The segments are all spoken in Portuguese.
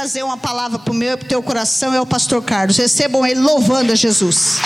trazer uma palavra para o meu e para o teu coração é o pastor Carlos. Recebam ele louvando a Jesus.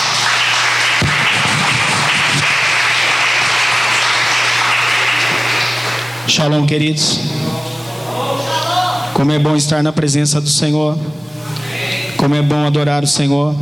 Shalom, queridos. Como é bom estar na presença do Senhor. Como é bom adorar o Senhor.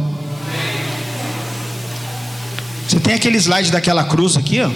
Você tem aquele slide daquela cruz aqui, ó.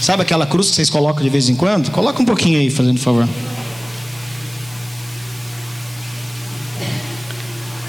Sabe aquela cruz que vocês colocam de vez em quando? Coloca um pouquinho aí, fazendo favor.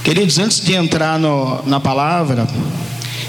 Queridos, antes de entrar no, na palavra,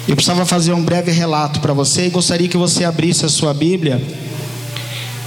eu precisava fazer um breve relato para você e gostaria que você abrisse a sua Bíblia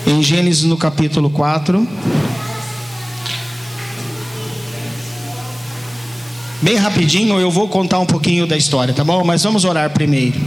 em Gênesis no capítulo 4. Bem rapidinho, eu vou contar um pouquinho da história, tá bom? Mas vamos orar primeiro.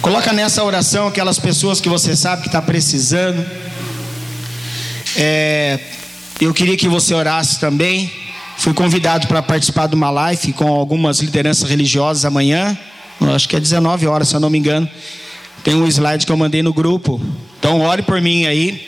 Coloca nessa oração aquelas pessoas que você sabe que está precisando. É, eu queria que você orasse também Fui convidado para participar de uma live com algumas lideranças religiosas amanhã. Acho que é 19 horas, se eu não me engano. Tem um slide que eu mandei no grupo. Então, ore por mim aí,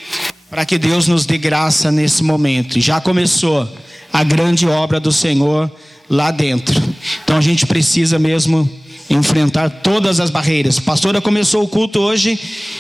para que Deus nos dê graça nesse momento. Já começou a grande obra do Senhor lá dentro. Então, a gente precisa mesmo enfrentar todas as barreiras. A pastora começou o culto hoje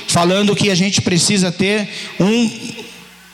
falando que a gente precisa ter um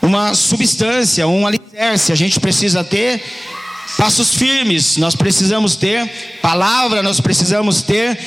uma substância, um alicerce. A gente precisa ter passos firmes, nós precisamos ter palavra, nós precisamos ter.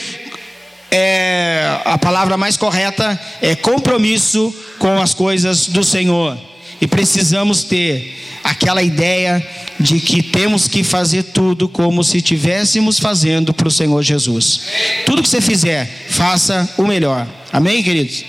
É, a palavra mais correta é compromisso com as coisas do Senhor. E precisamos ter aquela ideia de que temos que fazer tudo como se estivéssemos fazendo para o Senhor Jesus. Tudo que você fizer, faça o melhor. Amém, queridos?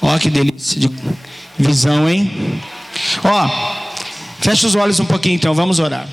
Olha que delícia de visão, hein? Ó, fecha os olhos um pouquinho então, vamos orar.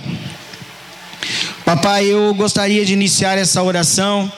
Papai, eu gostaria de iniciar essa oração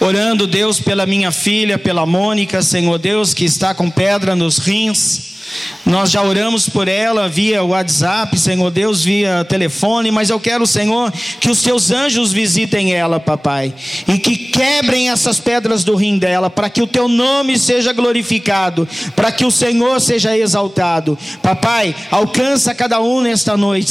orando, Deus, pela minha filha, pela Mônica, Senhor Deus, que está com pedra nos rins. Nós já oramos por ela via WhatsApp, Senhor Deus, via telefone, mas eu quero, Senhor, que os teus anjos visitem ela, papai, e que quebrem essas pedras do rim dela, para que o teu nome seja glorificado, para que o Senhor seja exaltado. Papai, alcança cada um nesta noite,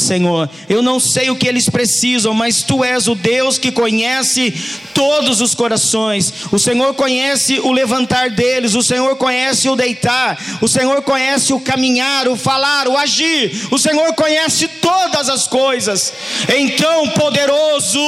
Senhor. Eu não sei o que eles precisam, mas tu és o Deus que conhece todos os corações. O Senhor conhece o levantar deles, o Senhor conhece o deitar, o Senhor conhece o caminhar caminhar, o falar, o agir. O Senhor conhece todas as coisas. Então, poderoso,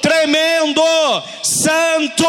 tremendo, santo,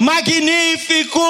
magnífico,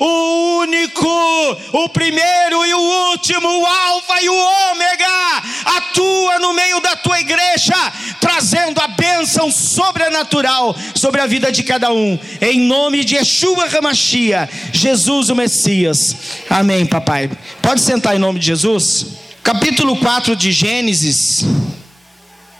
o único, o primeiro e o último, o Alfa e o Ômega, atua no meio da tua igreja, trazendo a bênção sobrenatural sobre a vida de cada um, em nome de Yeshua Ramachia, Jesus o Messias. Amém, papai. Pode sentar em nome de Jesus. Capítulo 4 de Gênesis,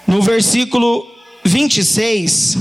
no versículo 26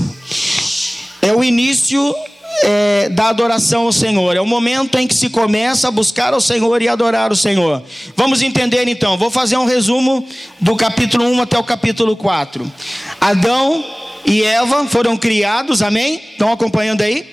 é o início é, da adoração ao Senhor, é o momento em que se começa a buscar ao Senhor e adorar o Senhor. Vamos entender então, vou fazer um resumo do capítulo 1 até o capítulo 4. Adão e Eva foram criados, amém? Estão acompanhando aí?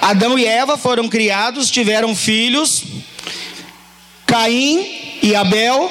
Adão e Eva foram criados, tiveram filhos, Caim e Abel.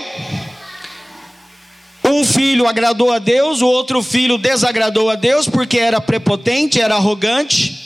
Um filho agradou a Deus, o outro filho desagradou a Deus porque era prepotente, era arrogante.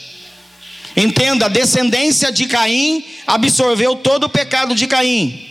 Entenda, a descendência de Caim absorveu todo o pecado de Caim.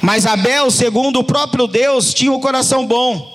Mas Abel, segundo o próprio Deus, tinha o um coração bom.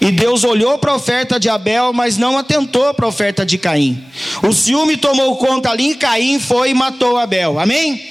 E Deus olhou para a oferta de Abel, mas não atentou para a oferta de Caim. O ciúme tomou conta ali, Caim foi e matou Abel. Amém?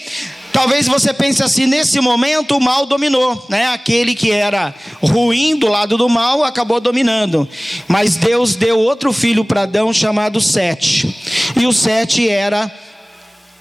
Talvez você pense assim, nesse momento o mal dominou, né? Aquele que era ruim do lado do mal acabou dominando. Mas Deus deu outro filho para Adão chamado Sete. E o Sete era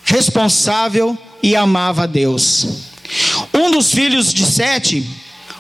responsável e amava Deus. Um dos filhos de Sete,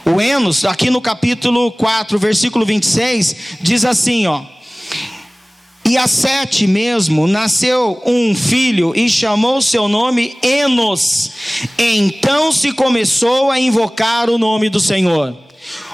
o Enos, aqui no capítulo 4, versículo 26, diz assim, ó: e a Sete mesmo nasceu um filho e chamou seu nome Enos. Então se começou a invocar o nome do Senhor.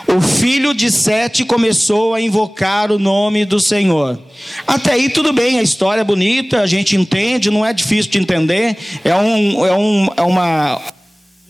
O filho de Sete começou a invocar o nome do Senhor. Até aí tudo bem, a história é bonita, a gente entende, não é difícil de entender. É um, é um é uma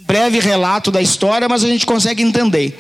breve relato da história, mas a gente consegue entender.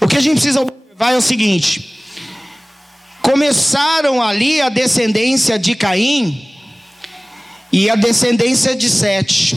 O que a gente precisa vai o seguinte: começaram ali a descendência de Caim e a descendência de Sete.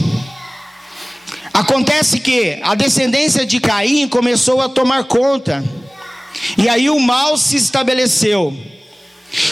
Acontece que a descendência de Caim começou a tomar conta, e aí o mal se estabeleceu.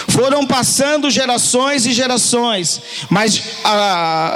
Foram passando gerações e gerações, mas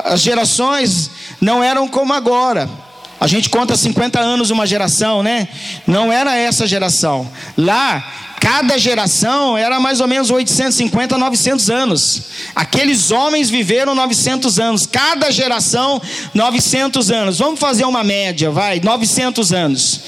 as gerações não eram como agora. A gente conta 50 anos uma geração, né? Não era essa geração. Lá, cada geração era mais ou menos 850, 900 anos. Aqueles homens viveram 900 anos. Cada geração, 900 anos. Vamos fazer uma média, vai, 900 anos.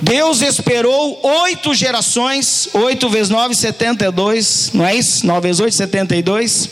Deus esperou oito gerações, 8 vezes 9, 72, não é isso? 9 vezes 8, 72.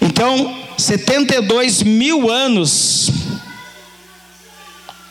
Então, 72 mil anos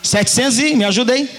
700 e, me ajuda aí.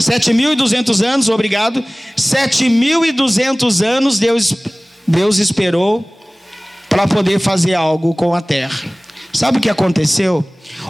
7.200 anos, obrigado. 7.200 anos Deus, Deus esperou para poder fazer algo com a terra. Sabe o que aconteceu?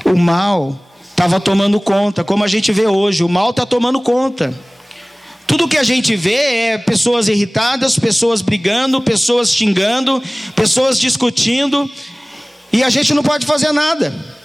O mal estava tomando conta, como a gente vê hoje, o mal está tomando conta. Tudo que a gente vê é pessoas irritadas, pessoas brigando, pessoas xingando, pessoas discutindo, e a gente não pode fazer nada.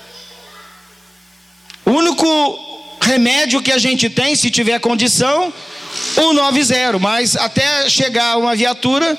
O único remédio que a gente tem, se tiver condição, 190, mas até chegar uma viatura,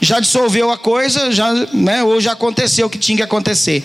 já dissolveu a coisa, já, né, ou já aconteceu o que tinha que acontecer.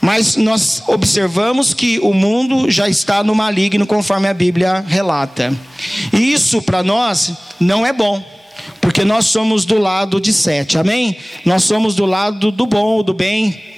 Mas nós observamos que o mundo já está no maligno, conforme a Bíblia relata. E isso para nós não é bom, porque nós somos do lado de sete, amém? Nós somos do lado do bom, do bem,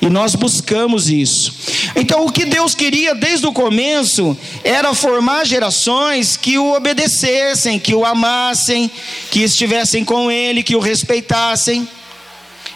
e nós buscamos isso. Então, o que Deus queria desde o começo era formar gerações que o obedecessem, que o amassem, que estivessem com Ele, que o respeitassem.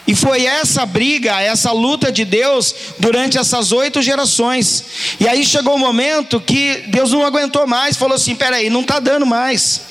E foi essa briga, essa luta de Deus durante essas oito gerações. E aí chegou um momento que Deus não aguentou mais, falou assim: peraí, não está dando mais.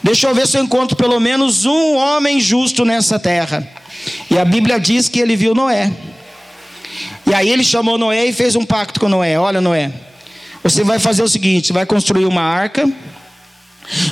Deixa eu ver se eu encontro pelo menos um homem justo nessa terra. E a Bíblia diz que ele viu Noé. E aí ele chamou Noé e fez um pacto com Noé: Olha, Noé, você vai fazer o seguinte: vai construir uma arca,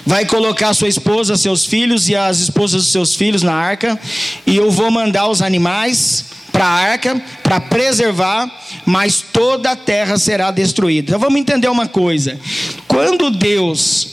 vai colocar sua esposa, seus filhos e as esposas dos seus filhos na arca, e eu vou mandar os animais para a arca para preservar, mas toda a terra será destruída. Então vamos entender uma coisa: quando Deus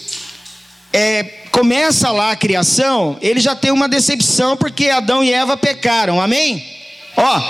é, começa lá a criação, ele já tem uma decepção porque Adão e Eva pecaram, amém? Ó,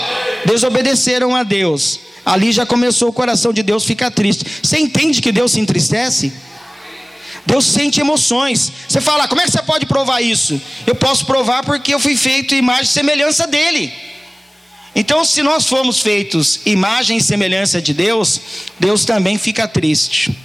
desobedeceram a Deus. Ali já começou o coração de Deus ficar triste. Você entende que Deus se entristece? Deus sente emoções. Você fala, como é que você pode provar isso? Eu posso provar porque eu fui feito imagem e semelhança dele. Então, se nós fomos feitos imagem e semelhança de Deus, Deus também fica triste.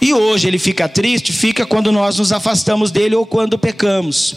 E hoje ele fica triste, fica quando nós nos afastamos dele ou quando pecamos.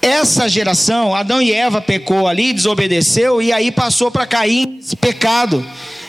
Essa geração, Adão e Eva pecou ali, desobedeceu, e aí passou para Caim pecado.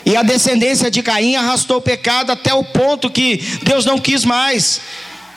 E a descendência de Caim arrastou o pecado até o ponto que Deus não quis mais.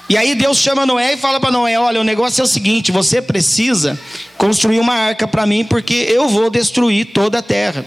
E aí Deus chama Noé e fala para Noé: Olha, o negócio é o seguinte, você precisa construir uma arca para mim, porque eu vou destruir toda a terra.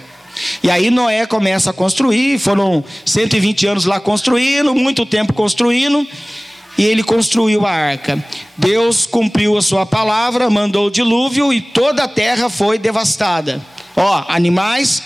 E aí Noé começa a construir, foram 120 anos lá construindo, muito tempo construindo e ele construiu a arca. Deus cumpriu a sua palavra, mandou o dilúvio e toda a terra foi devastada. Ó, animais,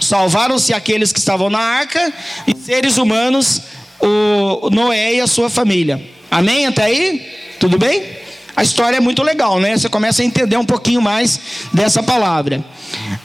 salvaram-se aqueles que estavam na arca e seres humanos, o Noé e a sua família. Amém até aí? Tudo bem? A história é muito legal, né? Você começa a entender um pouquinho mais dessa palavra.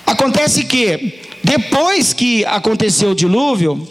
Acontece que depois que aconteceu o dilúvio,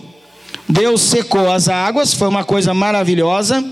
Deus secou as águas, foi uma coisa maravilhosa.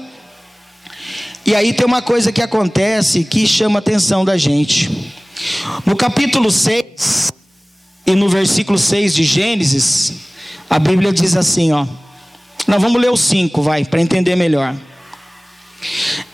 E aí tem uma coisa que acontece que chama a atenção da gente. No capítulo 6 e no versículo 6 de Gênesis, a Bíblia diz assim, ó. Nós vamos ler o 5, vai, para entender melhor.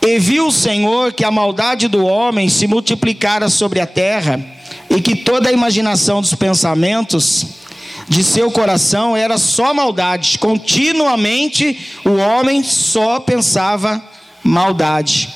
E viu o Senhor que a maldade do homem se multiplicara sobre a terra, e que toda a imaginação dos pensamentos de seu coração era só maldade. Continuamente o homem só pensava maldade.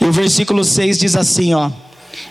E o versículo 6 diz assim, ó: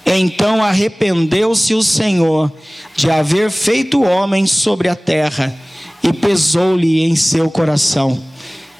Então arrependeu-se o Senhor de haver feito homem sobre a terra e pesou-lhe em seu coração.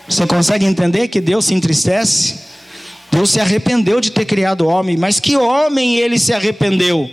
Você consegue entender que Deus se entristece? Deus se arrependeu de ter criado o homem, mas que homem ele se arrependeu?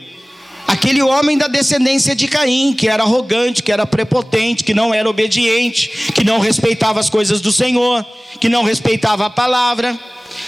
Aquele homem da descendência de Caim, que era arrogante, que era prepotente, que não era obediente, que não respeitava as coisas do Senhor, que não respeitava a palavra.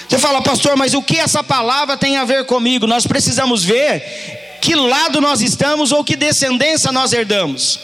Você fala, pastor, mas o que essa palavra tem a ver comigo? Nós precisamos ver que lado nós estamos ou que descendência nós herdamos.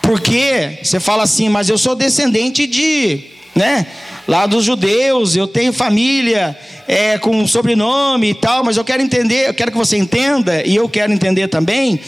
Porque você fala assim, mas eu sou descendente de, né? Lá dos judeus, eu tenho família é, com sobrenome e tal, mas eu quero entender, eu quero que você entenda, e eu quero entender também,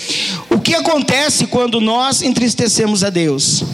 o que acontece quando nós entristecemos a Deus.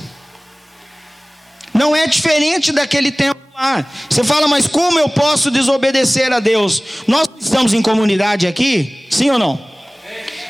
Não é diferente daquele tempo lá. Você fala, mas como eu posso desobedecer a Deus? Nós estamos em comunidade aqui? Sim ou não?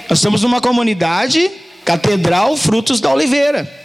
Nós estamos numa comunidade Catedral Frutos da Oliveira.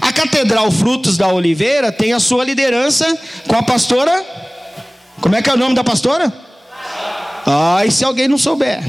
A Catedral Frutos da Oliveira tem a sua liderança com a pastora. Como é que é o nome da pastora? Ah, e se alguém não souber?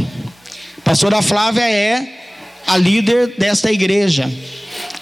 Pastora Flávia é a líder desta igreja.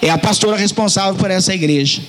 É a pastora responsável por essa igreja.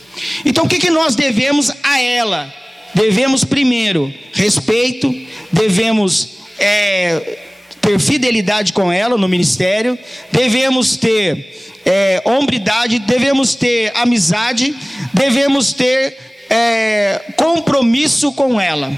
Então o que, que nós devemos a ela? Devemos primeiro respeito, devemos é, ter fidelidade com ela no ministério, devemos ter é, hombridade, devemos ter amizade, devemos ter é, compromisso com ela.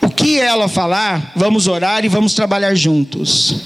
O que ela falar, vamos orar e vamos trabalhar juntos.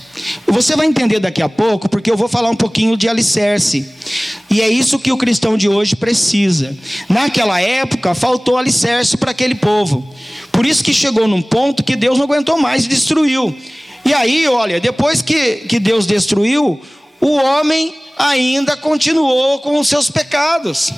Você vai entender daqui a pouco, porque eu vou falar um pouquinho de alicerce. E é isso que o cristão de hoje precisa. Naquela época, faltou alicerce para aquele povo. Por isso que chegou num ponto que Deus não aguentou mais e destruiu. E aí, olha, depois que, que Deus destruiu, o homem ainda continuou com os seus pecados.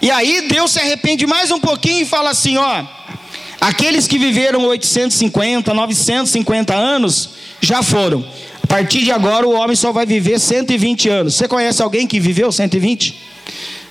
E aí Deus se arrepende mais um pouquinho e fala assim: ó, aqueles que viveram 850, 950 anos já foram. A partir de agora o homem só vai viver 120 anos. Você conhece alguém que viveu 120?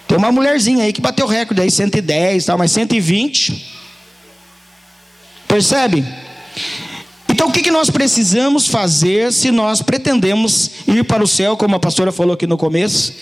Tem uma mulherzinha aí que bateu recorde aí, 110, tal, mas 120. Percebe? Então, o que, nós precisamos fazer se nós pretendemos ir para o céu, como a pastora falou aqui no começo?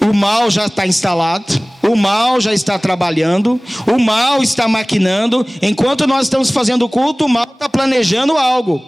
O mal já está instalado, o mal já está trabalhando, o mal está maquinando. Enquanto nós estamos fazendo o culto, o mal está planejando algo.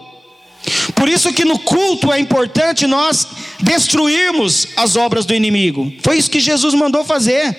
Por isso que no culto é importante nós destruirmos as obras do inimigo. Foi isso que Jesus mandou fazer.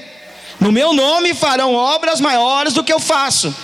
No meu nome farão obras maiores do que eu faço.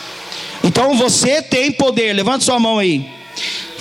Então você tem poder. Levante sua mão aí.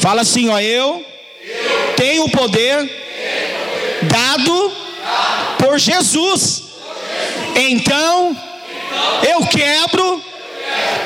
Fala assim, ó, eu tenho o poder dado por Jesus. Então, eu quebro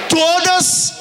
todas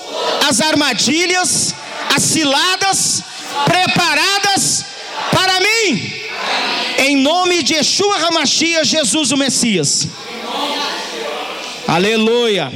as armadilhas, as ciladas preparadas para mim. Em nome de Yeshua Hamashia, Jesus o Messias. Aleluia.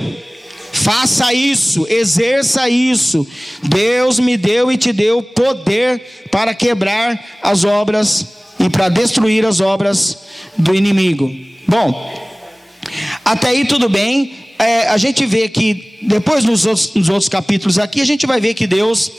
Faça isso, exerça isso. Deus me deu e te deu poder para quebrar as obras e para destruir as obras do inimigo. Bom, até aí tudo bem. É, a gente vê que depois nos outros, nos outros capítulos aqui, a gente vai ver que Deus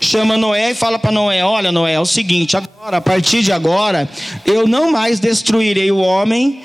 chama Noé e fala para Noé: Olha, Noé, é o seguinte, agora, a partir de agora, eu não mais destruirei o homem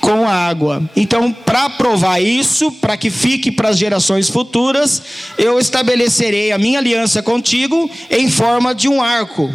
com água. Então, para provar isso, para que fique para as gerações futuras, eu estabelecerei a minha aliança contigo em forma de um arco.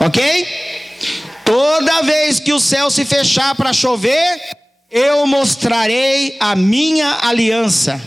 OK? Toda vez que o céu se fechar para chover, eu mostrarei a minha aliança.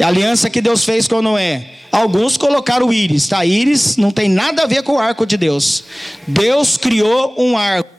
A aliança que Deus fez com Noé. Alguns colocaram o íris, tá? Íris não tem nada a ver com o arco de Deus. Deus criou um arco.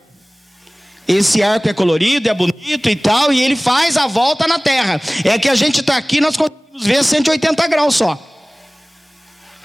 Esse arco é colorido, é bonito e tal, e ele faz a volta na terra. É que a gente está aqui, nós conseguimos ver 180 graus só.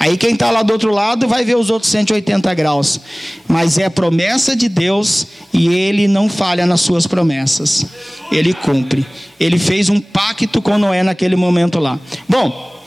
Aí quem está lá do outro lado vai ver os outros 180 graus. Mas é promessa de Deus e ele não falha nas suas promessas. Ele cumpre. Ele fez um pacto com Noé naquele momento lá. Bom,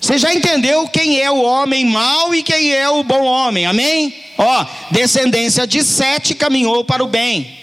você já entendeu quem é o homem mau e quem é o bom homem, amém? Ó, descendência de Sete caminhou para o bem.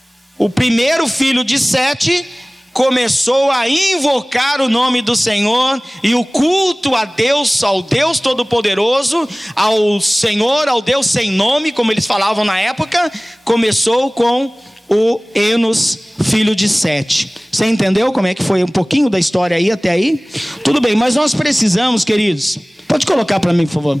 O primeiro filho de Sete começou a invocar o nome do Senhor e o culto a Deus, ao Deus Todo-Poderoso, ao Senhor, ao Deus sem nome, como eles falavam na época, começou com o Enos, filho de Sete. Você entendeu como é que foi um pouquinho da história aí até aí? Tudo bem, mas nós precisamos, queridos. Pode colocar para mim, por favor.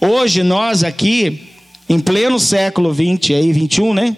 Hoje nós aqui, em pleno século 20 aí, 21, né?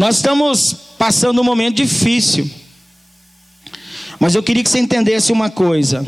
Nós estamos passando um momento difícil. Mas eu queria que você entendesse uma coisa.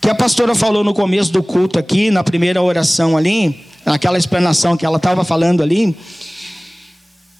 Que a pastora falou no começo do culto aqui, na primeira oração ali, naquela explanação que ela estava falando ali,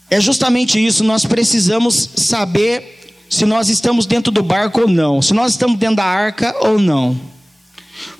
é justamente isso, nós precisamos saber se nós estamos dentro do barco ou não, se nós estamos dentro da arca ou não.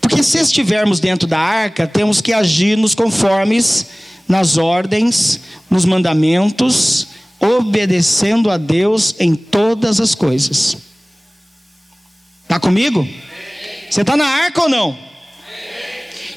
Porque se estivermos dentro da arca, temos que agir nos conformes nas ordens, nos mandamentos, obedecendo a Deus em todas as coisas. Está comigo? Você está na arca ou não?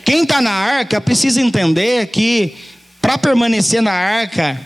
Quem está na arca precisa entender que para permanecer na arca,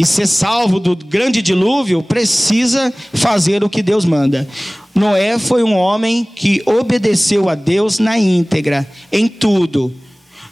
e ser salvo do grande dilúvio, precisa fazer o que Deus manda. Noé foi um homem que obedeceu a Deus na íntegra, em tudo.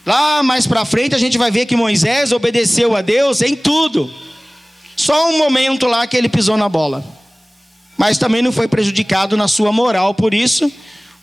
Lá mais para frente a gente vai ver que Moisés obedeceu a Deus em tudo. Só um momento lá que ele pisou na bola. Mas também não foi prejudicado na sua moral por isso,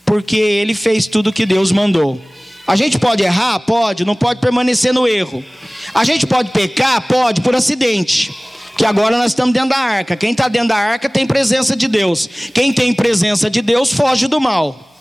porque ele fez tudo que Deus mandou. A gente pode errar? Pode, não pode permanecer no erro. A gente pode pecar? Pode, por acidente. Que agora nós estamos dentro da arca. Quem está dentro da arca tem presença de Deus. Quem tem presença de Deus foge do mal.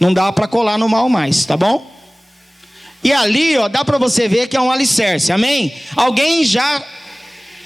Não dá para colar no mal mais, tá bom? E ali, ó, dá para você ver que é um alicerce, amém? Alguém já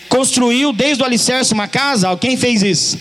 construiu desde o alicerce uma casa? Quem fez isso?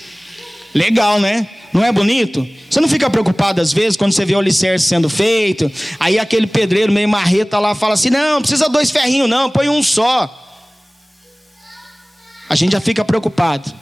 Legal, né? Não é bonito? Você não fica preocupado às vezes quando você vê o alicerce sendo feito, aí aquele pedreiro meio marreta lá fala assim: não, precisa dois ferrinhos, não, põe um só. A gente já fica preocupado.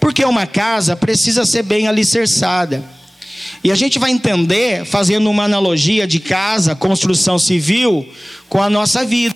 Porque uma casa precisa ser bem alicerçada. E a gente vai entender, fazendo uma analogia de casa, construção civil, com a nossa vida.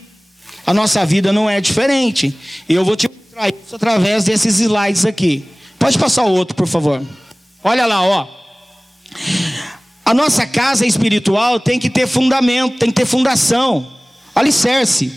A nossa vida não é diferente. E eu vou te mostrar isso através desses slides aqui. Pode passar o outro, por favor. Olha lá, ó. A nossa casa espiritual tem que ter fundamento, tem que ter fundação, alicerce.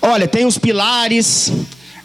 Olha, tem os pilares,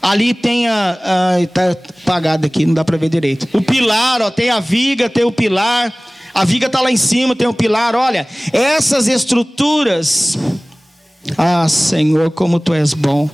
ali tem a. Está apagado aqui, não dá para ver direito. O pilar, ó, tem a viga, tem o pilar. A viga está lá em cima, tem o pilar. Olha, essas estruturas. Ah, Senhor, como tu és bom.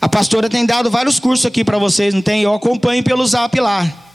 A pastora tem dado vários cursos aqui para vocês, não tem? Eu acompanho pelo zap lá.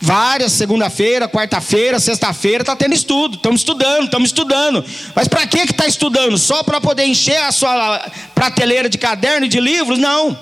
Várias, segunda-feira, quarta-feira, sexta-feira, está tendo estudo. Estamos estudando, estamos estudando. Mas para que está estudando? Só para poder encher a sua prateleira de caderno e de livros? Não.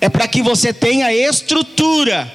É para que você tenha estrutura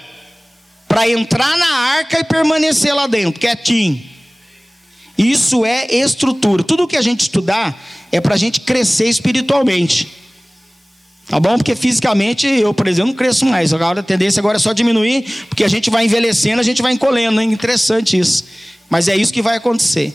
para entrar na arca e permanecer lá dentro, quietinho. Isso é estrutura. Tudo que a gente estudar é para a gente crescer espiritualmente. Tá bom? Porque fisicamente eu, por exemplo, não cresço mais. Agora a tendência agora é só diminuir, porque a gente vai envelhecendo, a gente vai encolhendo. É interessante isso. Mas é isso que vai acontecer.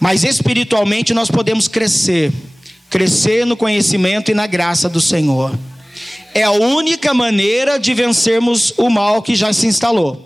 Mas espiritualmente nós podemos crescer. Crescer no conhecimento e na graça do Senhor. É a única maneira de vencermos o mal que já se instalou.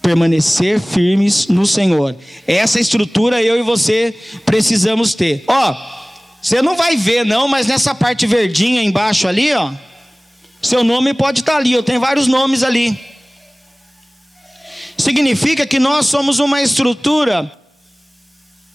Permanecer firmes no Senhor. Essa estrutura eu e você precisamos ter. Ó, você não vai ver, não, mas nessa parte verdinha embaixo ali, ó. Seu nome pode estar ali, eu tenho vários nomes ali. Significa que nós somos uma estrutura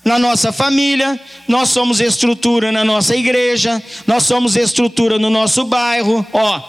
na nossa família, nós somos estrutura na nossa igreja, nós somos estrutura no nosso bairro, ó.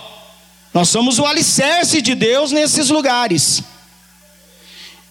Nós somos o alicerce de Deus nesses lugares.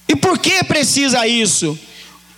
E por que precisa isso?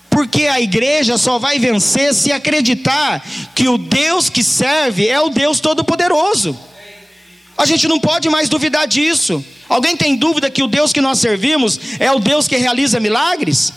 Porque a igreja só vai vencer se acreditar que o Deus que serve é o Deus Todo-Poderoso. A gente não pode mais duvidar disso. Alguém tem dúvida que o Deus que nós servimos é o Deus que realiza milagres?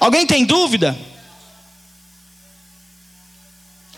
Alguém tem dúvida?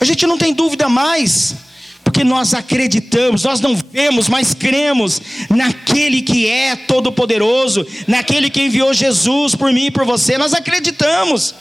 A gente não tem dúvida mais, porque nós acreditamos, nós não vemos, mas cremos naquele que é todo-poderoso, naquele que enviou Jesus por mim e por você, nós acreditamos.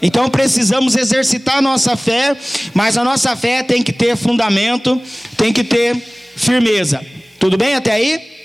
Então precisamos exercitar a nossa fé, mas a nossa fé tem que ter fundamento, tem que ter firmeza. Tudo bem até aí?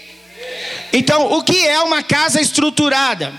Então, o que é uma casa estruturada?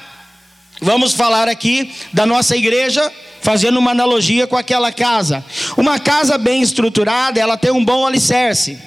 Vamos falar aqui da nossa igreja, fazendo uma analogia com aquela casa. Uma casa bem estruturada, ela tem um bom alicerce.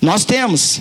Nós temos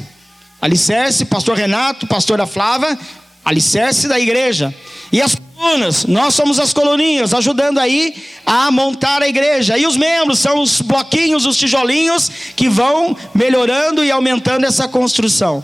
alicerce, pastor Renato, pastora Flava, alicerce da igreja. E as colunas, nós somos as coluninhas, ajudando aí a montar a igreja. E os membros são os bloquinhos, os tijolinhos que vão melhorando e aumentando essa construção.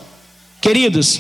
Queridos,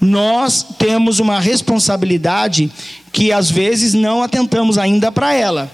nós temos uma responsabilidade que às vezes não atentamos ainda para ela.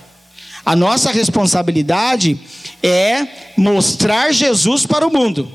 A nossa responsabilidade é mostrar Jesus para o mundo.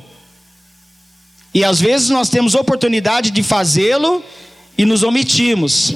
E às vezes nós temos oportunidade de fazê-lo e nos omitimos.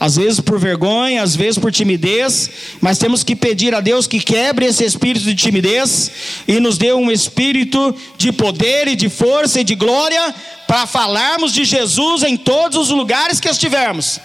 Às vezes por vergonha, às vezes por timidez, mas temos que pedir a Deus que quebre esse espírito de timidez e nos dê um espírito de poder e de força e de glória para falarmos de Jesus em todos os lugares que estivermos.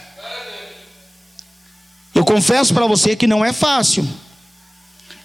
Eu confesso para você que não é fácil,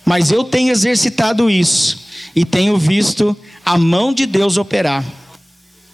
mas eu tenho exercitado isso e tenho visto a mão de Deus operar.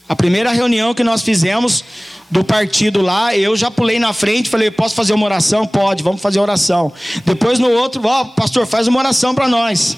A primeira reunião que nós fizemos do partido lá, eu já pulei na frente, falei, posso fazer uma oração? Pode, vamos fazer oração. Depois no outro, ó, oh, pastor, faz uma oração para nós.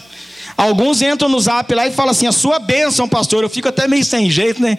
Alguns entram no zap lá e falam assim, a sua bênção, pastor. Eu fico até meio sem jeito, né?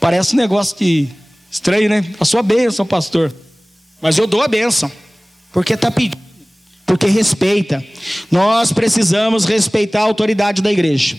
Parece um negócio que estranho, né? A sua bênção, pastor. Mas eu dou a bênção, porque está pedindo, porque respeita. Nós precisamos respeitar a autoridade da igreja.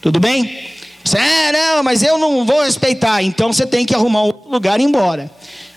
Tudo bem? Você, é, não, mas eu não vou respeitar. Então você tem que arrumar outro lugar e ir embora.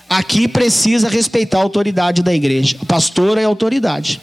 Aqui precisa respeitar a autoridade da igreja. A pastora é autoridade.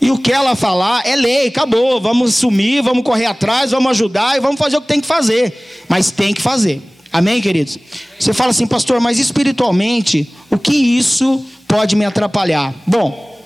E o que ela falar é lei, acabou. Vamos sumir, vamos correr atrás, vamos ajudar e vamos fazer o que tem que fazer. Mas tem que fazer. Amém, queridos? Você fala assim, pastor, mas espiritualmente, o que isso pode me atrapalhar? Bom,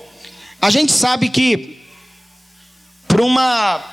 a gente sabe que para uma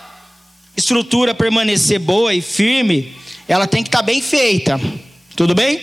estrutura permanecer boa e firme, ela tem que estar tá bem feita. Tudo bem?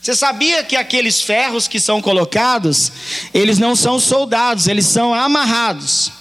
Você sabia que aqueles ferros que são colocados, eles não são soldados, eles são amarrados.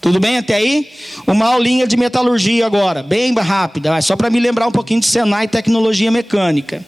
Tudo bem até aí? Uma aulinha de metalurgia agora, bem rápida, só para me lembrar um pouquinho de Senai e tecnologia mecânica.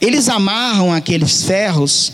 Eles amarram aqueles ferros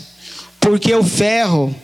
porque o ferro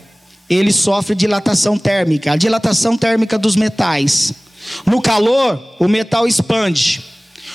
ele sofre dilatação térmica, a dilatação térmica dos metais. No calor, o metal expande.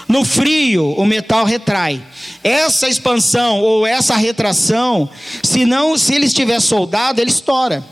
No frio, o metal retrai. Essa expansão ou essa retração, se não, se ele estiver soldado, ele estoura.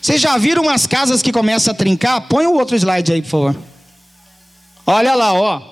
Vocês já viram umas casas que começam a trincar? Põe o outro slide aí, por favor. Olha lá, ó.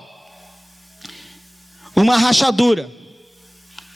Uma rachadura.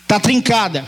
Está trincada.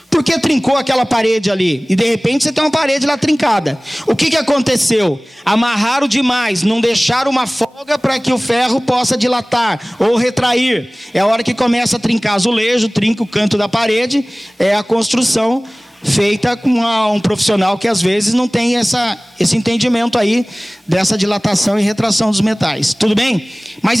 Por que trincou aquela parede ali? E de repente você tem uma parede lá trincada. O que, que aconteceu? Amarraram demais, não deixaram uma folga para que o ferro possa dilatar ou retrair. É a hora que começa a trincar azulejo, trinca o canto da parede, é a construção feita com uma, um profissional que às vezes não tem essa, esse entendimento aí dessa dilatação e retração dos metais. Tudo bem? Mas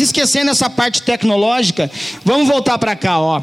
esquecendo essa parte tecnológica, vamos voltar para cá, ó.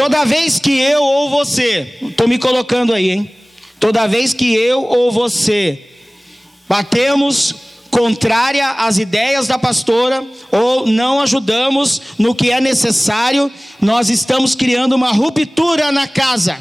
Toda vez que eu ou você, estou me colocando aí, hein? Toda vez que eu ou você batemos contrária às ideias da pastora ou não ajudamos no que é necessário, nós estamos criando uma ruptura na casa.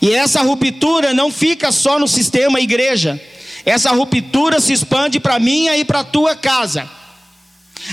E essa ruptura não fica só no sistema igreja. Essa ruptura se expande para minha e para tua casa.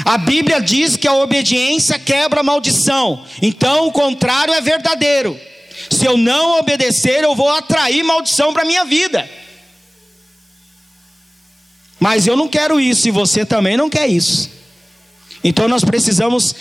A Bíblia diz que a obediência quebra a maldição. Então o contrário é verdadeiro. Se eu não obedecer, eu vou atrair maldição para a minha vida. Mas eu não quero isso e você também não quer isso. Então nós precisamos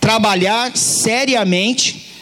trabalhar seriamente,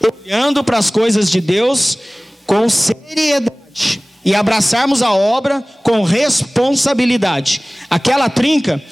olhando para as coisas de Deus com seriedade e abraçarmos a obra com responsabilidade. Aquela trinca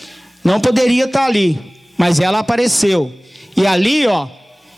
não poderia estar ali, mas ela apareceu. E ali, ó,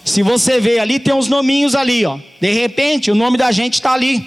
se você vê ali, tem uns nominhos ali, ó. De repente, o nome da gente está ali.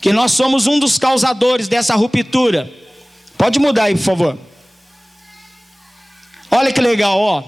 Que nós somos um dos causadores dessa ruptura. Pode mudar aí, por favor. Olha que legal, ó.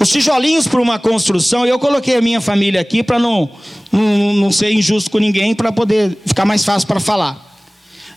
Os tijolinhos para uma construção, eu coloquei a minha família aqui para não, não, não ser injusto com ninguém, para poder ficar mais fácil para falar.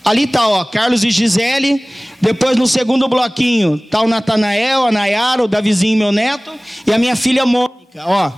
Ali está, ó, Carlos e Gisele, Depois, no segundo bloquinho, está o Natanael, a Nayara, o Davizinho, meu neto, e a minha filha Mônica, ó.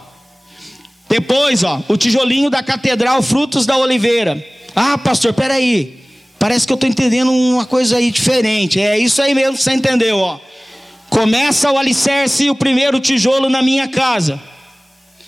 Depois, ó, o tijolinho da Catedral Frutos da Oliveira. Ah, pastor, peraí. Parece que eu estou entendendo uma coisa aí diferente. É isso aí mesmo que você entendeu, ó. Começa o alicerce e o primeiro tijolo na minha casa.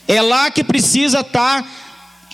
É lá que precisa estar tá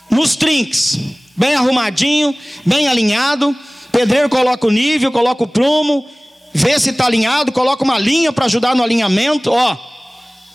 nos trinques, bem arrumadinho, bem alinhado. Pedreiro coloca o nível, coloca o prumo, vê se está alinhado, coloca uma linha para ajudar no alinhamento. Ó,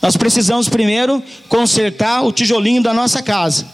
nós precisamos primeiro consertar o tijolinho da nossa casa.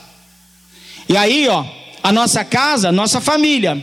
E aí, ó, a nossa casa, nossa família,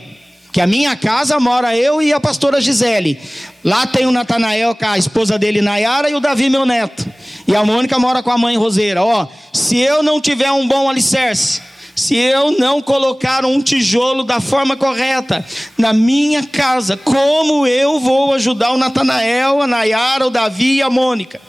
que a minha casa mora eu e a pastora Gisele. Lá tem o Natanael a esposa dele, Nayara, e o Davi, meu neto. E a Mônica mora com a mãe Roseira. Ó, se eu não tiver um bom alicerce, se eu não colocar um tijolo da forma correta na minha casa, como eu vou ajudar o Natanael, a Nayara, o Davi e a Mônica?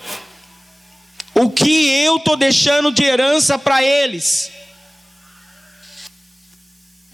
O que eu estou deixando de herança para eles?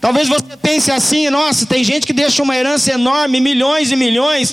Talvez você pense assim, nossa, tem gente que deixa uma herança enorme, milhões e milhões.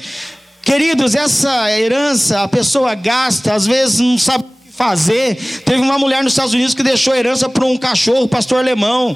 Queridos, essa herança a pessoa gasta, às vezes não sabe fazer. Teve uma mulher nos Estados Unidos que deixou herança para um cachorro, pastor alemão.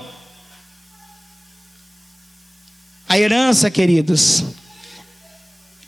A herança, queridos,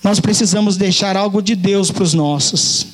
nós precisamos deixar algo de Deus para os nossos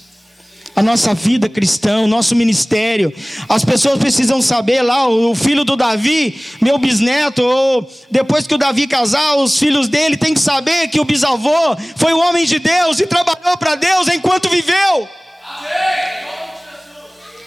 a nossa vida cristã, o nosso ministério. As pessoas precisam saber lá, o filho do Davi, meu bisneto, ou depois que o Davi casar, os filhos dele têm que saber que o bisavô foi um homem de Deus e trabalhou para Deus enquanto viveu.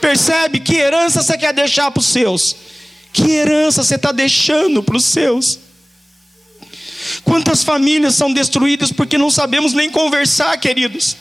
Percebe que herança você quer deixar para os seus? Que herança você está deixando para os seus? Quantas famílias são destruídas porque não sabemos nem conversar, queridos?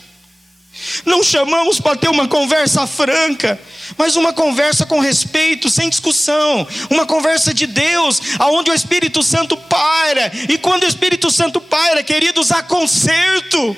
Não chamamos para ter uma conversa franca, mas uma conversa com respeito, sem discussão, uma conversa de Deus, aonde o Espírito Santo paira. E quando o Espírito Santo paira, queridos, há conserto.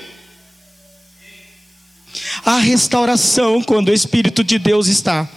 Há restauração quando o Espírito de Deus está.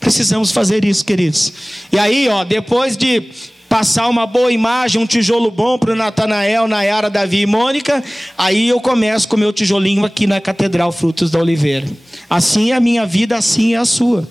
Precisamos fazer isso, queridos. E aí, ó, depois de passar uma boa imagem, um tijolo bom para o Natanael, Nayara, Davi e Mônica, aí eu começo com o meu tijolinho aqui na Catedral Frutos da Oliveira. Assim é a minha vida, assim é a sua.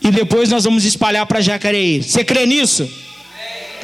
E depois nós vamos espalhar para Jacareí. Você crê nisso?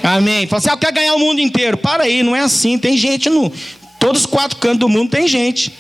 Amém. Fala assim, ah, eu quero ganhar o mundo inteiro. Para aí, não é assim. Tem gente no. Todos os quatro cantos do mundo tem gente.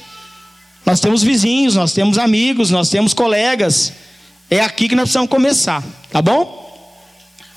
Nós temos vizinhos, nós temos amigos, nós temos colegas. É aqui que nós precisamos começar, tá bom?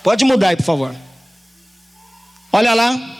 Pode mudar aí, por favor. Olha lá.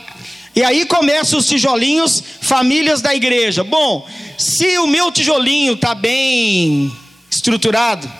E aí começam os tijolinhos, famílias da igreja. Bom, se o meu tijolinho está bem estruturado,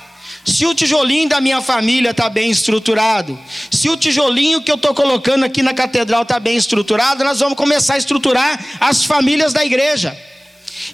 se o tijolinho da minha família está bem estruturado, se o tijolinho que eu estou colocando aqui na catedral está bem estruturado, nós vamos começar a estruturar as famílias da igreja.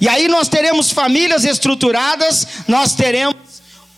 E aí nós teremos famílias estruturadas, nós teremos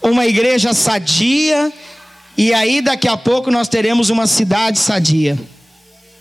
uma igreja sadia, e aí daqui a pouco nós teremos uma cidade sadia.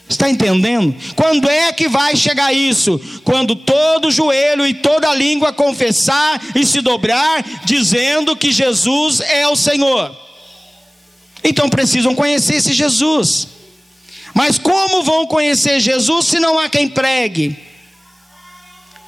Está entendendo? Quando é que vai chegar isso? Quando todo joelho e toda língua confessar e se dobrar, dizendo que Jesus é o Senhor. Então precisam conhecer esse Jesus. Mas como vão conhecer Jesus se não há quem pregue?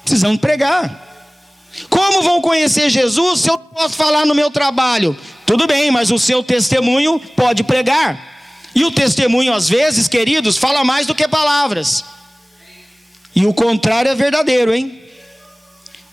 Precisam pregar. Como vão conhecer Jesus se eu posso falar no meu trabalho? Tudo bem, mas o seu testemunho pode pregar. E o testemunho, às vezes, queridos, fala mais do que palavras. E o contrário é verdadeiro, hein?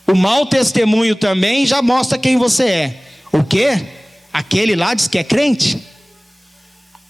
O mau testemunho também já mostra quem você é. O quê? Aquele lá diz que é crente?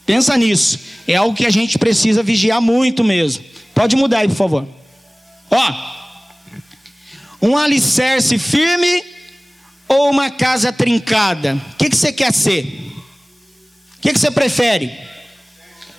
Pensa nisso. É algo que a gente precisa vigiar muito mesmo. Pode mudar aí, por favor. Ó, um alicerce firme ou uma casa trincada? O que, que você quer ser? O que, que você prefere?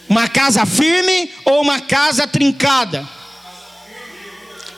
Uma casa firme ou uma casa trincada?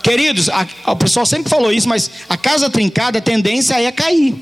Queridos, a, o pessoal sempre falou isso, mas a casa trincada, a tendência é cair.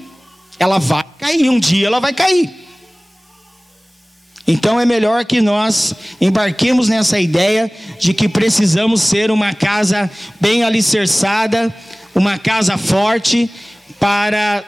Ela vai cair, um dia ela vai cair. Então é melhor que nós embarquemos nessa ideia de que precisamos ser uma casa bem alicerçada, uma casa forte para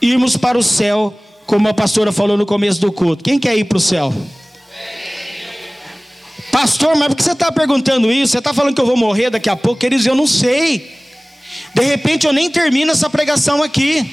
irmos para o céu, como a pastora falou no começo do culto. Quem quer ir para o céu? Pastor, mas por que você está perguntando isso? Você está falando que eu vou morrer daqui a pouco? Queridos, eu não sei. De repente eu nem termino essa pregação aqui.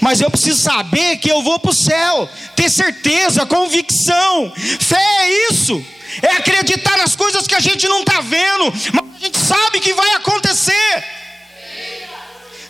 Mas eu preciso saber que eu vou para o céu, ter certeza, convicção. Fé é isso, é acreditar nas coisas que a gente não está vendo, mas a gente sabe que vai acontecer.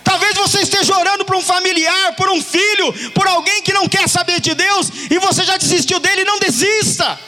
Talvez você esteja orando por um familiar, por um filho, por alguém que não quer saber de Deus e você já desistiu dele. Não desista,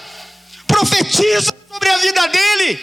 profetiza sobre a vida dele.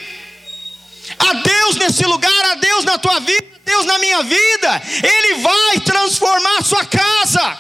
A Deus nesse lugar, a Deus na tua vida, a Deus na minha vida. Ele vai transformar a sua casa.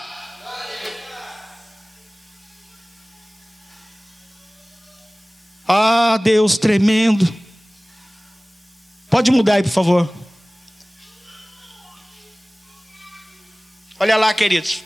Ah, Deus tremendo. Pode mudar aí, por favor. Olha lá, queridos.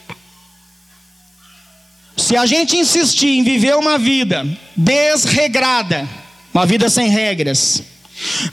Se a gente insistir em viver uma vida desregrada, uma vida sem regras,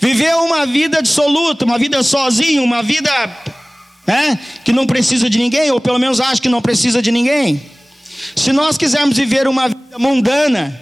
viver uma vida absoluta, uma vida sozinho, uma vida né, que não precisa de ninguém, ou pelo menos acha que não precisa de ninguém. Se nós quisermos viver uma vida mundana,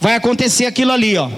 vai acontecer aquilo ali, ó.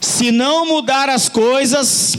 Se não mudar as coisas,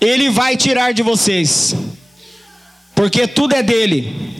Ele vai tirar de vocês, porque tudo é dele,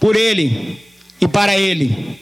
por Ele e para Ele.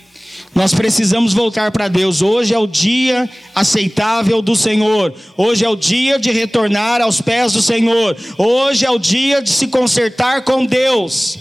Nós precisamos voltar para Deus. Hoje é o dia aceitável do Senhor. Hoje é o dia de retornar aos pés do Senhor. Hoje é o dia de se consertar com Deus.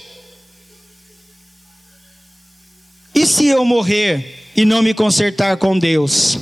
E se eu morrer e não me consertar com Deus?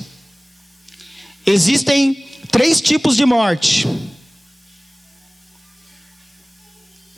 Existem três tipos de morte.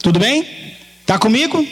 Tudo bem? Está comigo?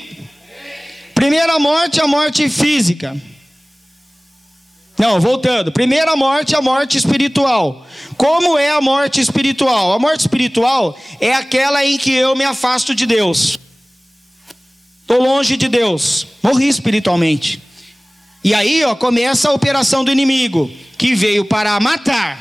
Primeira morte, a morte física. Não, voltando. Primeira morte, a morte espiritual. Como é a morte espiritual? A morte espiritual é aquela em que eu me afasto de Deus. Estou longe de Deus. Morri espiritualmente. E aí, ó, começa a operação do inimigo, que veio para matar,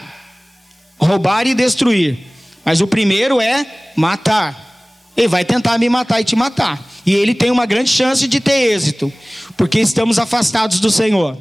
roubar e destruir. Mas o primeiro é matar. Ele vai tentar me matar e te matar. E ele tem uma grande chance de ter êxito, porque estamos afastados do Senhor.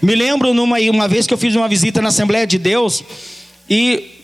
Me lembro numa uma vez que eu fiz uma visita na Assembleia de Deus e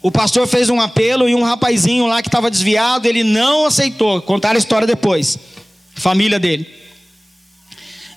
o pastor fez um apelo e um rapazinho lá que estava desviado, ele não aceitou. Contar a história depois. Família dele.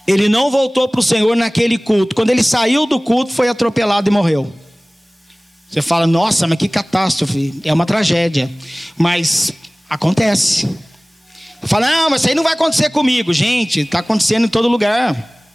Ele não voltou para o Senhor naquele culto. Quando ele saiu do culto, foi atropelado e morreu. Você fala, nossa, mas que catástrofe. É uma tragédia. Mas acontece. Fala, não, mas isso aí não vai acontecer comigo. Gente, está acontecendo em todo lugar.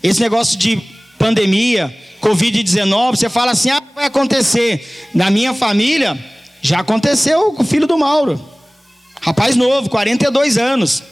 Esse negócio de pandemia, Covid-19, você fala assim, ah, vai acontecer. Na minha família, já aconteceu com o filho do Mauro. Rapaz novo, 42 anos.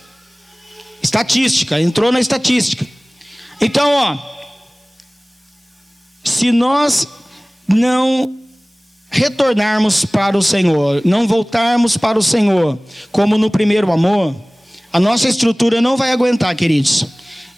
Estatística, entrou na estatística. Então, ó, se nós não retornarmos para o Senhor, não voltarmos para o Senhor, como no primeiro amor, a nossa estrutura não vai aguentar, queridos.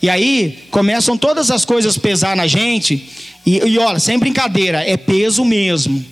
E aí começam todas as coisas pesar na gente, e, e olha, sem brincadeira, é peso mesmo.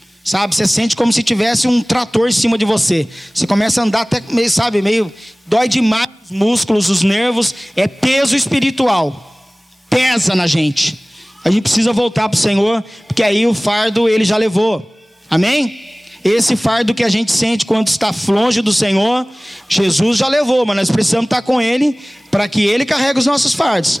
Sabe, você sente como se tivesse um trator em cima de você. Você começa a andar até meio, sabe, meio dói demais os músculos, os nervos, é peso espiritual. Pesa na gente. A gente precisa voltar para o Senhor, porque aí o fardo ele já levou. Amém? Esse fardo que a gente sente quando está longe do Senhor, Jesus já levou, mas nós precisamos estar com Ele para que Ele carregue os nossos fardos.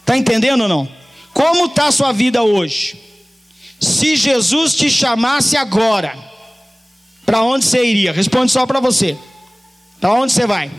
Está entendendo ou não? Como está a sua vida hoje? Se Jesus te chamasse agora, para onde você iria? Responde só para você. Para onde você vai?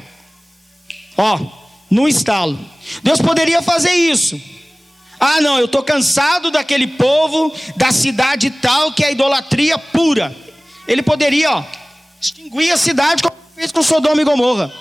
Ó, no estalo. Deus poderia fazer isso. Ah, não, eu estou cansado daquele povo, da cidade tal, que é idolatria pura. Ele poderia, ó, extinguir a cidade como fez com Sodoma e Gomorra.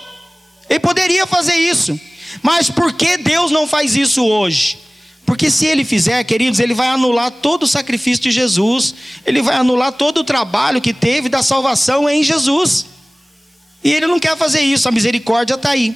Ele poderia fazer isso. Mas por que Deus não faz isso hoje? Porque se ele fizer, queridos, ele vai anular todo o sacrifício de Jesus, ele vai anular todo o trabalho que teve da salvação em Jesus. E ele não quer fazer isso, a misericórdia está aí.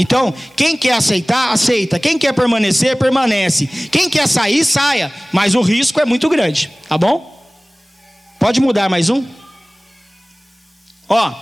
Então, quem quer aceitar, aceita. Quem quer permanecer, permanece. Quem quer sair, saia. Mas o risco é muito grande, tá bom? Pode mudar mais um? Ó,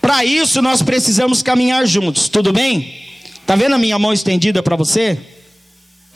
Para isso nós precisamos caminhar juntos, tudo bem? Tá vendo a minha mão estendida para você?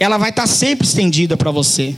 Ela vai estar sempre estendida para você.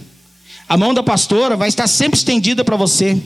A mão da pastora vai estar sempre estendida para você.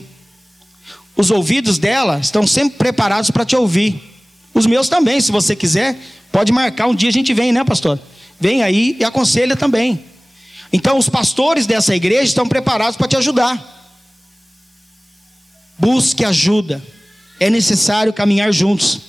Os ouvidos dela estão sempre preparados para te ouvir. Os meus também, se você quiser, pode marcar um dia a gente vem, né, pastor? Vem aí e aconselha também. Então, os pastores dessa igreja estão preparados para te ajudar. Busque ajuda. É necessário caminhar juntos.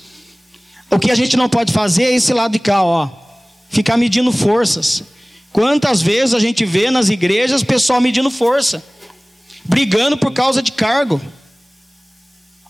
O que a gente não pode fazer é esse lado de cá, ó. Ficar medindo forças. Quantas vezes a gente vê nas igrejas pessoal medindo força, brigando por causa de cargo.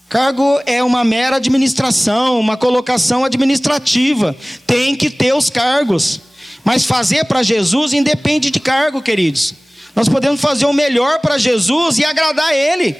Cargo é uma mera administração, uma colocação administrativa. Tem que ter os cargos. Mas fazer para Jesus independe de cargo, queridos. Nós podemos fazer o melhor para Jesus e agradar Ele.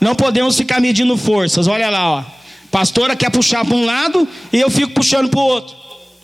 Não podemos ficar medindo forças. Olha lá, ó. Pastora quer puxar para um lado e eu fico puxando para o outro.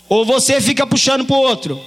Ou você fica puxando para o outro.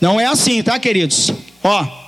Não é assim, tá, queridos? Ó.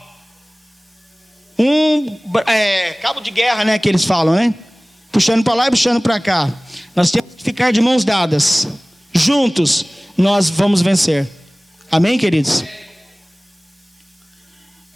Um é, cabo de guerra, né, que eles falam, né? Puxando para lá e puxando para cá. Nós temos que ficar de mãos dadas. Juntos nós vamos vencer. Amém, queridos?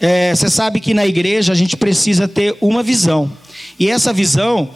É, você sabe que na igreja a gente precisa ter uma visão. E essa visão,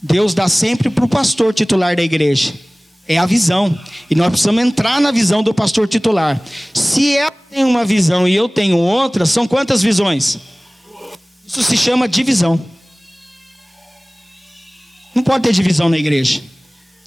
Deus dá sempre para o pastor titular da igreja. É a visão. E nós precisamos entrar na visão do pastor titular. Se ela tem uma visão e eu tenho outra, são quantas visões? Isso se chama divisão. Não pode ter divisão na igreja.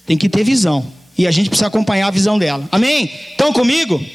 Tem que ter visão. E a gente precisa acompanhar a visão dela. Amém? Estão comigo? Amém.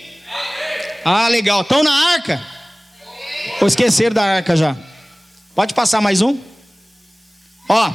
Ah, legal. Estão na arca? Ou esqueceram da arca já? Pode passar mais um? Ó,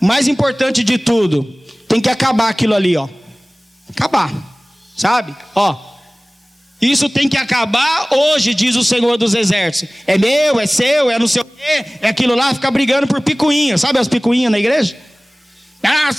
mais importante de tudo, tem que acabar aquilo ali, ó. Acabar, sabe? Ó, isso tem que acabar hoje, diz o Senhor dos Exércitos. É meu, é seu, é não sei o quê, é aquilo lá, ficar brigando por picuinha, sabe as picuinhas na igreja? Ah,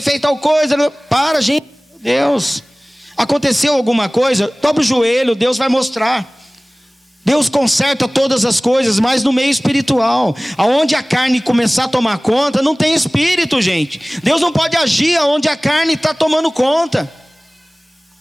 fez tal coisa. Para, gente, Deus. Aconteceu alguma coisa, dobra o joelho, Deus vai mostrar. Deus conserta todas as coisas, mas no meio espiritual, aonde a carne começar a tomar conta, não tem espírito, gente. Deus não pode agir aonde a carne está tomando conta.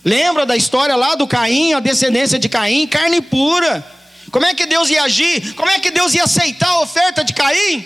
Lembra da história lá do Caim, a descendência de Caim, carne pura. Como é que Deus ia agir? Como é que Deus ia aceitar a oferta de Caim?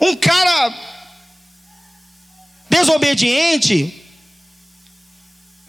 Um cara desobediente,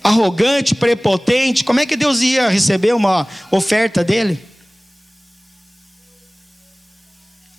arrogante, prepotente, como é que Deus ia receber uma oferta dele?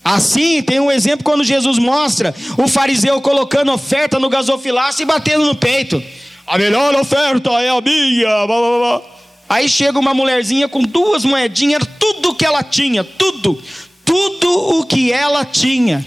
Assim, tem um exemplo quando Jesus mostra o fariseu colocando oferta no gasofilaço e batendo no peito. A melhor oferta é a minha. Blá, blá, blá. Aí chega uma mulherzinha com duas moedinhas, tudo que ela tinha, tudo, tudo o que ela tinha.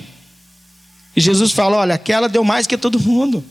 E Jesus fala: Olha, aquela deu mais que todo mundo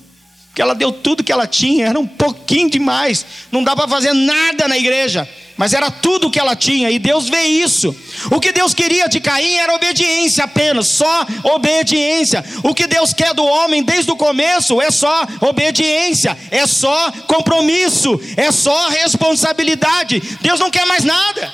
que ela deu tudo que ela tinha, era um pouquinho demais, não dá para fazer nada na igreja, mas era tudo que ela tinha, e Deus vê isso. O que Deus queria de Caim era obediência apenas, só obediência. O que Deus quer do homem desde o começo é só obediência, é só compromisso, é só responsabilidade. Deus não quer mais nada.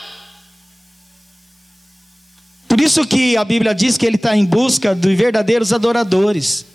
Por isso que a Bíblia diz que Ele está em busca de verdadeiros adoradores.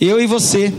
Eu e você,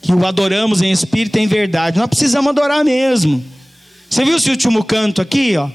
que o adoramos em espírito e em verdade, nós precisamos adorar mesmo. Você viu esse último canto aqui, ó?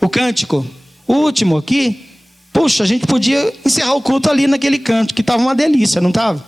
O cântico, o último aqui. Puxa, a gente podia encerrar o culto ali naquele canto, que estava uma delícia, não estava?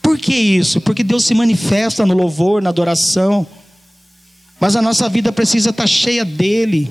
Por que isso? Porque Deus se manifesta no louvor, na adoração. Mas a nossa vida precisa estar cheia dele.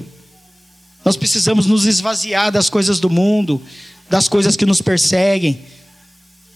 Nós precisamos nos esvaziar das coisas do mundo, das coisas que nos perseguem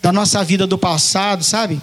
da nossa vida do passado, sabe?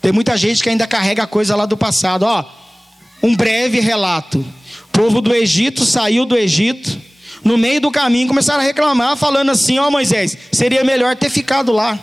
Tem muita gente que ainda carrega coisa lá do passado. Ó, um breve relato. O povo do Egito saiu do Egito. No meio do caminho começaram a reclamar, falando assim: Ó Moisés, seria melhor ter ficado lá.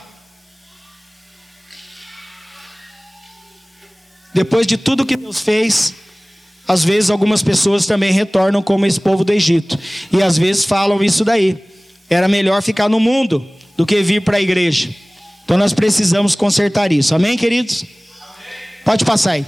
Depois de tudo que Deus fez, às vezes algumas pessoas também retornam como esse povo do Egito. E às vezes falam isso daí. Era melhor ficar no mundo do que vir para a igreja. Então nós precisamos consertar isso. Amém, queridos? Pode passar aí.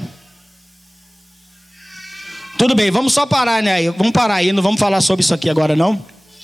Tudo bem, vamos só parar, né? Vamos parar aí, não vamos falar sobre isso aqui agora, não.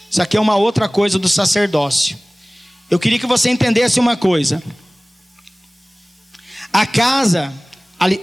Isso aqui é uma outra coisa do sacerdócio. Eu queria que você entendesse uma coisa. A casa,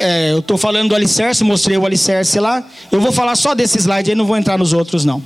é, eu estou falando do alicerce, mostrei o alicerce lá. Eu vou falar só desse slide aí, não vou entrar nos outros não.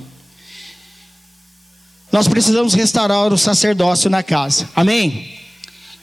Nós precisamos restaurar o sacerdócio na casa. Amém?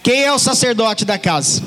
Quem é o sacerdote da casa?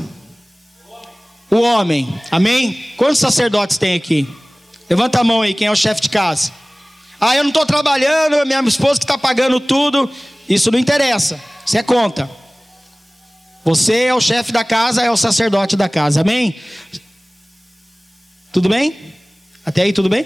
O homem. Amém? Quantos sacerdotes tem aqui? Levanta a mão aí, quem é o chefe de casa? Ah, eu não estou trabalhando, é minha esposa que está pagando tudo. Isso não interessa. Isso é conta. Você é o chefe da casa, é o sacerdote da casa. Amém? Tudo bem? Até aí tudo bem?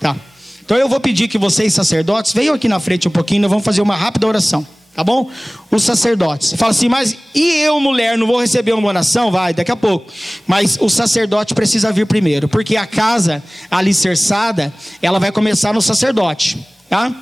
Tá. Então eu vou pedir que vocês, sacerdotes, venham aqui na frente um pouquinho, nós vamos fazer uma rápida oração. Tá bom? Os sacerdotes. Fala assim, mas e eu, mulher, não vou receber uma oração? Vai, daqui a pouco. Mas o sacerdote precisa vir primeiro, porque a casa alicerçada, ela vai começar no sacerdote. Tá?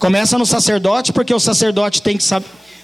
Começa no sacerdote, porque o sacerdote tem que,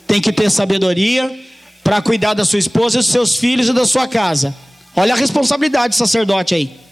tem que ter sabedoria para cuidar da sua esposa, dos seus filhos e da sua casa. Olha a responsabilidade do sacerdote aí.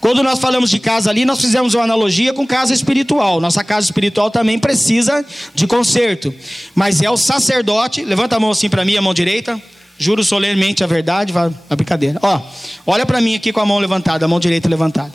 Quando nós falamos de casa ali, nós fizemos uma analogia com casa espiritual. Nossa casa espiritual também precisa de conserto. Mas é o sacerdote, levanta a mão assim para mim, a mão direita. Juro solenemente a verdade, a brincadeira. Ó, olha para mim aqui com a mão levantada, a mão direita levantada.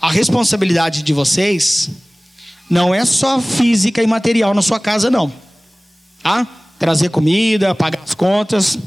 A responsabilidade de vocês não é só física e material na sua casa não. Tá? Trazer comida, pagar as contas,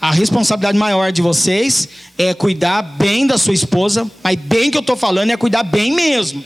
a responsabilidade maior de vocês é cuidar bem da sua esposa, mas bem que eu estou falando é cuidar bem mesmo.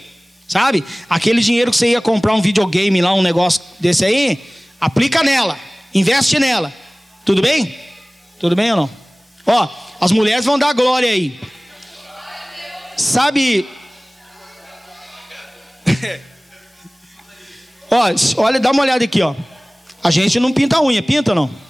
Sabe? Aquele dinheiro que você ia comprar um videogame lá, um negócio desse aí, aplica nela, investe nela. Tudo bem? Tudo bem ou não? Ó, as mulheres vão dar glória aí. Sabe? ó, olha, dá uma olhada aqui, ó. A gente não pinta a unha, pinta não?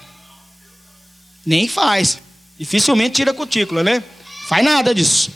Nem faz. Dificilmente tira cutícula, né? Faz nada disso.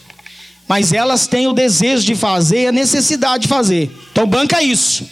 Mas elas têm o desejo de fazer, a necessidade de fazer. Então banca isso.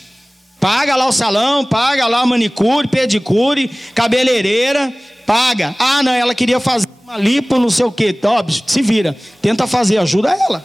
Paga lá o salão, paga lá a manicure, pedicure, cabeleireira, paga. Ah, não, ela queria fazer uma lipo, não sei o quê. Top, se vira. Tenta fazer, ajuda ela.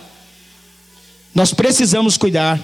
Nós precisamos cuidar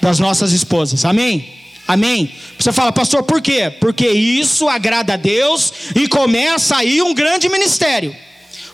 das nossas esposas. Amém? Amém? Você fala, pastor, por quê? Porque isso agrada a Deus e começa aí um grande ministério.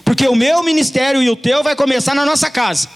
Porque o meu ministério e o teu vai começar na nossa casa.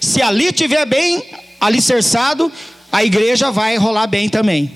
Se ali estiver bem alicerçado, a igreja vai rolar bem também.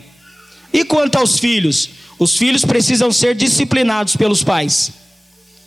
E quanto aos filhos? Os filhos precisam ser disciplinados pelos pais.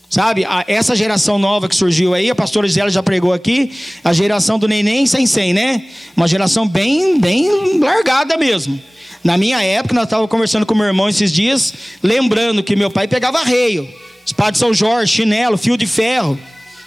Sabe, essa geração nova que surgiu aí, a pastora Gisela já pregou aqui, a geração do neném sem sem, né? Uma geração bem, bem largada mesmo. Na minha época, nós estávamos conversando com meu irmão esses dias, lembrando que meu pai pegava reio, espada de São Jorge, chinelo, fio de ferro.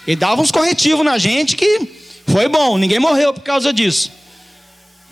Ele dava uns corretivos na gente que foi bom, ninguém morreu por causa disso.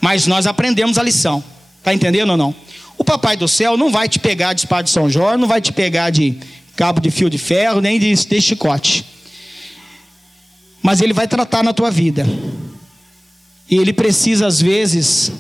Mas nós aprendemos a lição. Tá entendendo ou não? O papai do céu não vai te pegar de espada de São Jorge, não vai te pegar de cabo de fio de ferro, nem de, de chicote. Mas ele vai tratar na tua vida. E ele precisa, às vezes,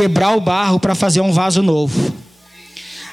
quebrar o barro para fazer um vaso novo.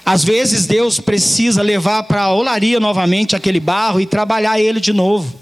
Às vezes Deus precisa levar para a olaria novamente aquele barro e trabalhar ele de novo.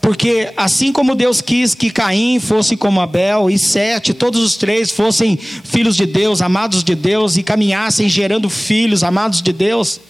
Porque assim como Deus quis que Caim fosse como Abel e Sete, todos os três fossem filhos de Deus, amados de Deus e caminhassem gerando filhos amados de Deus,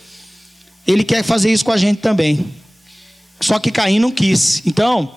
ele quer fazer isso com a gente também. Só que Caim não quis. Então,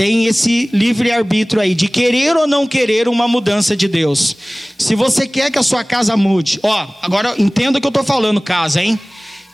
tem esse livre-arbítrio aí, de querer ou não querer uma mudança de Deus. Se você quer que a sua casa mude, ó, agora entenda o que eu estou falando, casa, hein?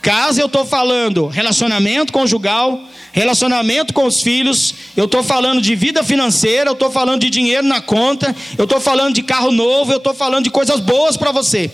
Casa eu estou falando relacionamento conjugal, relacionamento com os filhos, eu estou falando de vida financeira, eu estou falando de dinheiro na conta, eu estou falando de carro novo, eu estou falando de coisas boas para você.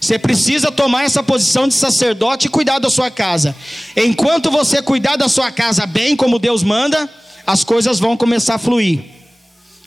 Você precisa tomar essa posição de sacerdote e cuidar da sua casa. Enquanto você cuidar da sua casa bem, como Deus manda, as coisas vão começar a fluir.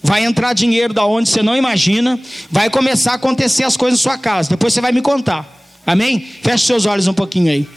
Vai entrar dinheiro da onde você não imagina, vai começar a acontecer as coisas na sua casa. Depois você vai me contar. Amém? Feche seus olhos um pouquinho aí.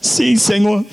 Sim, Senhor.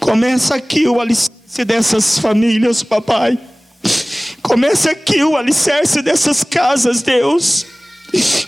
Começa aqui o alicerce dessas famílias, papai. Começa aqui o alicerce dessas casas, Deus.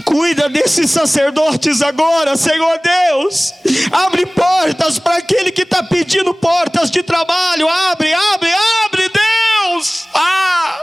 Cuida desses sacerdotes agora, Senhor Deus. Abre portas para aquele que está pedindo portas de trabalho. Abre, abre, abre, Deus. Ah!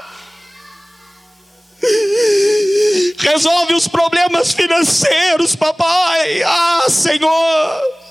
Resolve os problemas financeiros, papai. Ah, Senhor.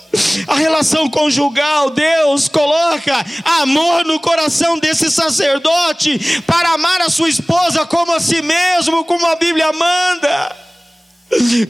A relação conjugal, Deus coloca amor no coração desse sacerdote para amar a sua esposa como a si mesmo, como a Bíblia manda.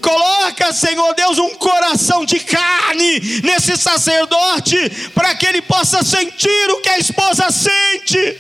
Coloca, Senhor Deus, um coração de carne nesse sacerdote, para que ele possa sentir o que a esposa sente,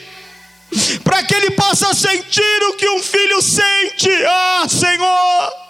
para que ele possa sentir o que um filho sente. Ah, Senhor,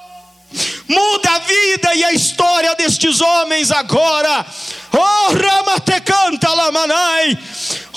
muda a vida e a história destes homens agora. Oh, Ramate canta lamanai.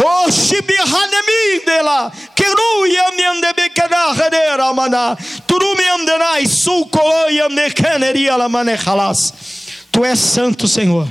Oh, Shibihanemindela. Keruya miande bekena hadera mana. Turumiandenai sulcoloia mecaneria lamane. Tu és santo, Senhor.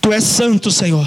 Tu és santo, Senhor.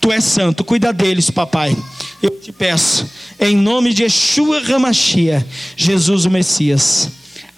Tu és santo. Cuida deles, papai. Eu te peço, em nome de Yeshua Ramachia, Jesus o Messias.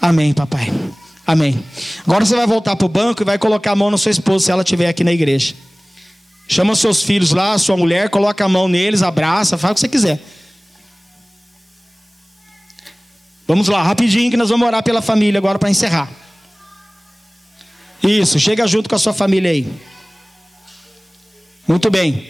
Amém, papai. Amém. Agora você vai voltar para o banco e vai colocar a mão na sua esposa se ela estiver aqui na igreja. Chama seus filhos lá, sua mulher, coloca a mão neles, abraça, faz o que você quiser. Vamos lá, rapidinho que nós vamos orar pela família agora para encerrar. Isso, chega junto com a sua família aí. Muito bem.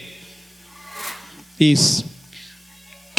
Isso.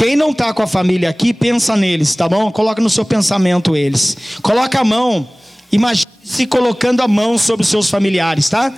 Quem não está com a família aqui, pensa neles, tá bom? Coloca no seu pensamento eles. Coloca a mão Imagine-se colocando a mão sobre os seus familiares, tá?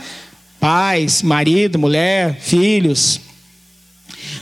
Pais, marido, mulher, filhos.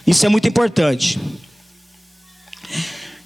Isso é muito importante.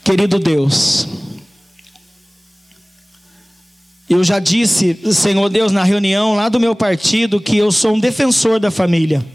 Querido Deus, eu já disse, Senhor Deus, na reunião lá do meu partido, que eu sou um defensor da família.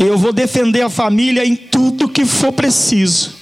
Eu vou defender a família em tudo que for preciso.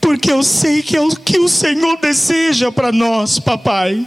porque eu sei que é o que o Senhor deseja para nós, papai.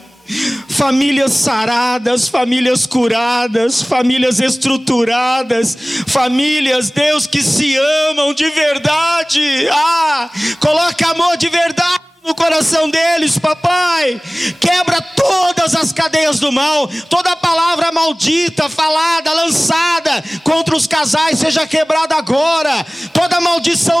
Famílias saradas, famílias curadas, famílias estruturadas, famílias, Deus, que se amam de verdade. Ah, coloca amor de verdade no coração deles, papai. Quebra todas as cadeias do mal, toda palavra maldita, falada, lançada contra os casais, seja quebrada agora. Toda maldição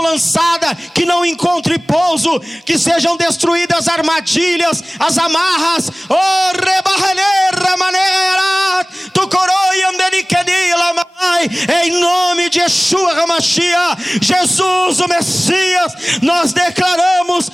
lançada, que não encontre pouso, que sejam destruídas as armadilhas, as amarras. Oh, rebarreneira maneira, tu coroia em nome de Yeshua Hamashia, Jesus o Messias, nós declaramos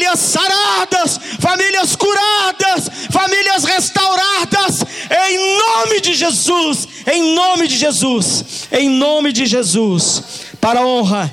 famílias saradas, famílias curadas, famílias restauradas, em nome de Jesus, em nome de Jesus, em nome de Jesus, para a honra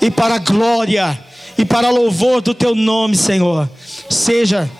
e para a glória e para louvor do teu nome, Senhor. Seja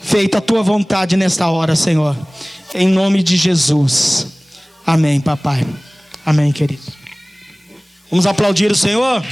feita a tua vontade nesta hora, Senhor. Em nome de Jesus. Amém, papai. Amém, querido. Vamos aplaudir o Senhor?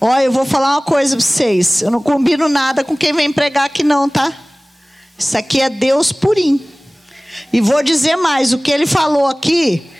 Olha, eu vou falar uma coisa para vocês. Eu não combino nada com quem vem pregar aqui, não, tá? Isso aqui é Deus purinho. E vou dizer mais: o que ele falou aqui,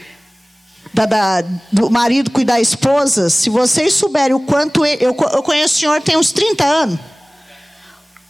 da, da, do marido cuidar da esposa, se vocês souberem o quanto. Ele, eu, eu conheço o senhor tem uns 30 anos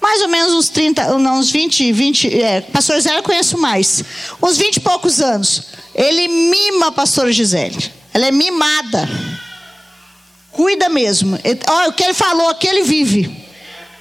mais ou menos uns 30, não, uns 20, 20, é, pastor Zé eu conheço mais, uns 20 e poucos anos. Ele mima a pastora Gisele. Ela é mimada. Cuida mesmo. Olha, o que ele falou aqui, ele vive.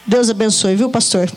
Deus abençoe, viu, pastor?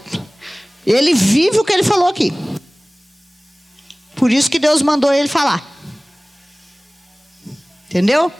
Ele vive o que ele falou aqui. Por isso que Deus mandou ele falar. Entendeu?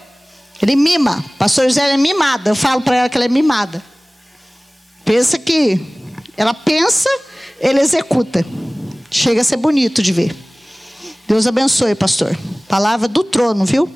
Ele mima. Pastor José é mimada. Eu falo para ela que ela é mimada. Pensa que ela pensa, ele executa. Chega a ser bonito de ver. Deus abençoe, pastor. Palavra do trono, viu?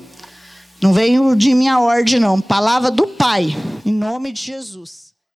Não veio de minha ordem, não. Palavra do Pai. Em nome de Jesus.